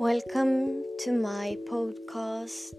Welcome to my podcast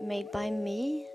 made by me,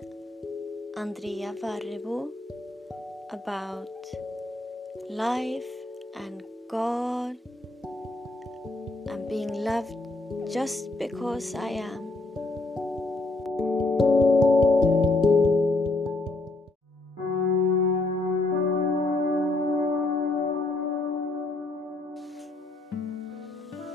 Andrea Varrebo, about life and God and being loved just because I am.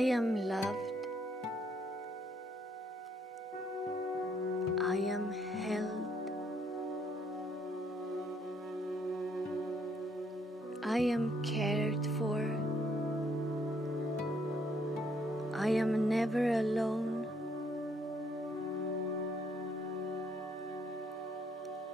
I am loved. I am held. I am cared for. I am never alone.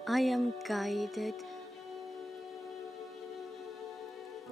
I am guided.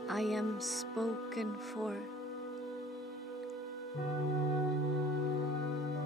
I am spoken for.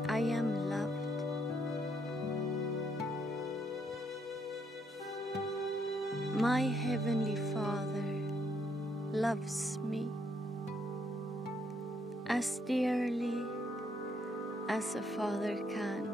I am loved. My Heavenly Father loves me as dearly as a father can.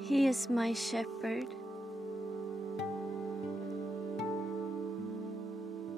He is my shepherd,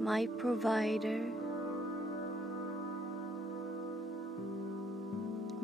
my provider.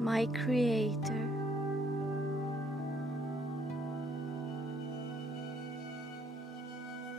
My Creator.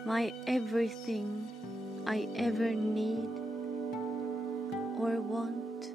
My everything I ever need or want.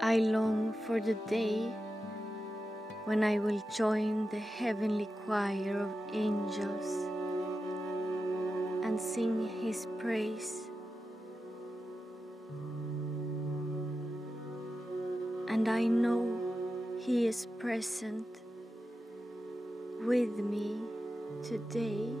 I long for the day when I will join the heavenly choir of angels and sing His praise. And I know He is present with me today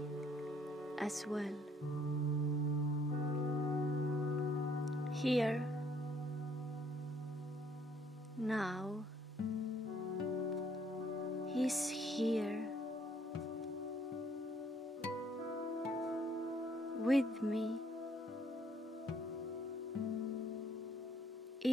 as well. Here, now, He's here with me,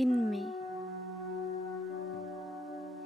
in me.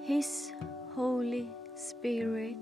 His Holy Spirit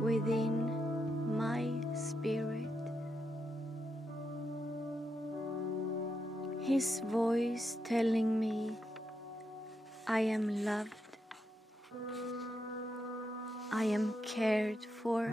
within my spirit. His voice telling me I am loved, I am cared for,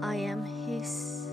I am His.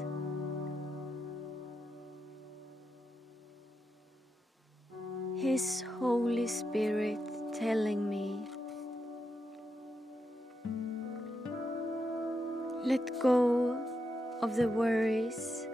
His Holy Spirit telling me, let go of the worries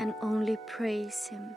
and only praise Him.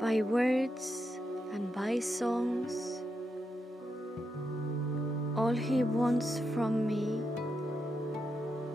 By words and by songs, all He wants from me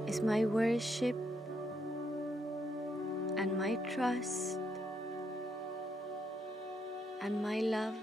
is my worship my trust and my love.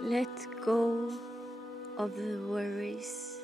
Let go of the worries.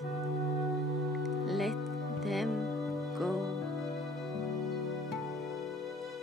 Let them go.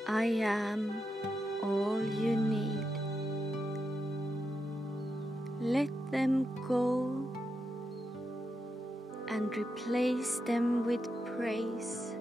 I am all you need. Let them go and replace them with praise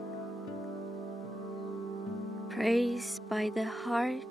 praise by the heart,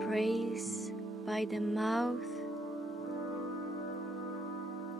praise by the mouth,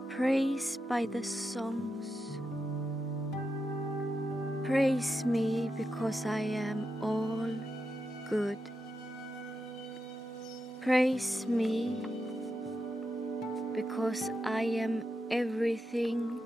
praise by the songs. Praise me because I am all good. Praise me because I am everything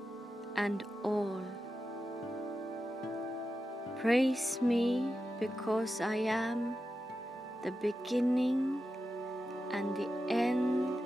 and all. Praise me because I am the beginning and the end.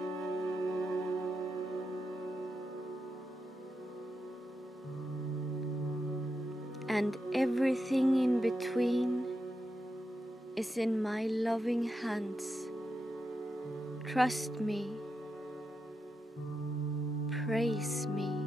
And everything in between is in my loving hands. Trust me, praise me.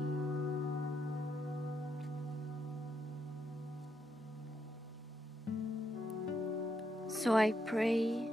So I pray,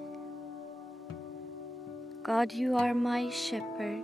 God, you are my shepherd.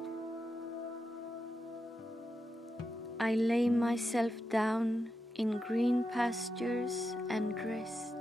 I lay myself down in green pastures and rest,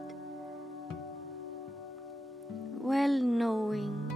well knowing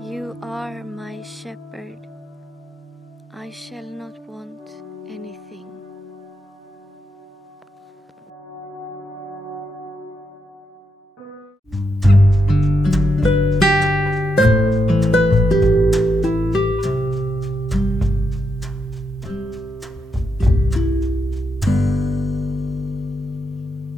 you are my shepherd, I shall not want.